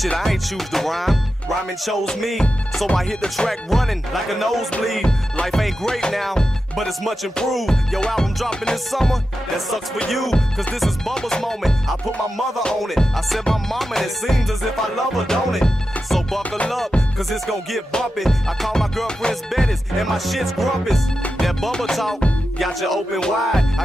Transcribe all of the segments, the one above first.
Shit, I ain't choose the rhyme. Rhyming chose me, so I hit the track running like a nosebleed. Life ain't great now, but it's much improved. Yo, album dropping this summer, that sucks for you, cause this is Bubba's moment. I put my mother on it. I said my mama, it seems as if I love her, don't it? So buckle up, cause it's gonna get bumpy. I call my girlfriend's Bettis, and my shit's grumpus. That Bubba talk got you open wide. I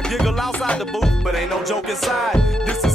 giggle outside the booth, but ain't no joke inside. This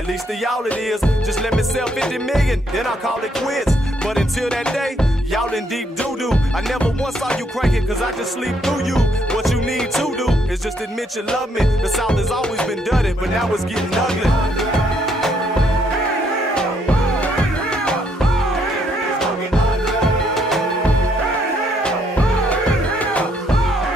at least to y'all it is. Just let me sell 50 million, then I'll call it quits. But until that day, y'all in deep doo doo. I never once saw you cranking, cause I just sleep through you. What you need to do is just admit you love me. The South has always been dirty, but now it's getting ugly.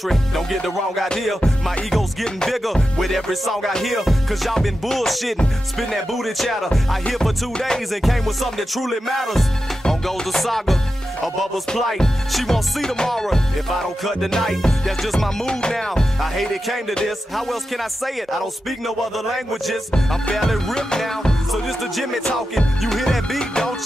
Don't get the wrong idea. My ego's getting bigger with every song I hear. Cause y'all been bullshitting, spitting that booty chatter. I here for two days and came with something that truly matters. On goes the saga. A Bubba's plight. She won't see tomorrow if I don't cut tonight. That's just my mood now. I hate it came to this. How else can I say it? I don't speak no other languages. I'm fairly ripped now. So this the Jimmy talking. You hear that beat, don't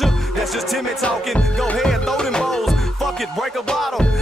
you? That's just Timmy talking. Go ahead, throw them bowls. Fuck it, break a bottle.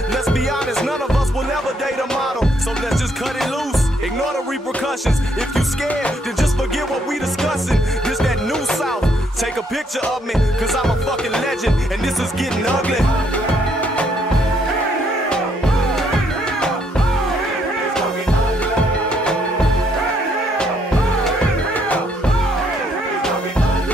Let's just cut it loose. Ignore the repercussions. If you scared, then just forget what we discussing. This that new south. Take a picture of me, cause I'm a fucking legend, and this is getting ugly.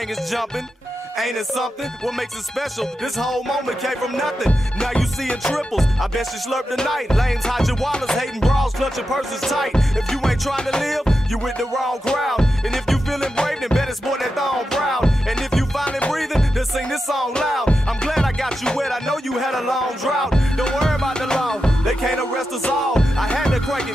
Thing is jumping. Ain't it something? What makes it special? This whole moment came from nothing. Now you seeing triples. I bet you slurp tonight. Lames your wallets, hating bras, clutching purses tight. If you ain't trying to live, you with the wrong crowd. And if you feeling brave, then better sport that thong proud. And if you finally breathing, then sing this song loud. I'm glad I got you wet. I know you had a long drought. Don't worry about the law. They can't arrest us all. I had to crank it,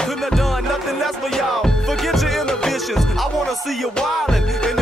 couldn't have done nothing less for y'all. Forget your inhibitions. I wanna see you wildin'.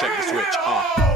Check the switch. Uh.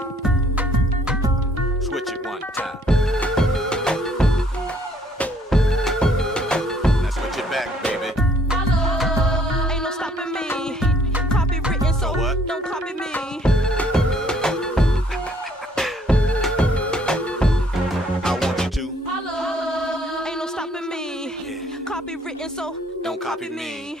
Don't, copy me.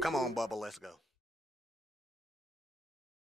Come on, Bubba, let's go.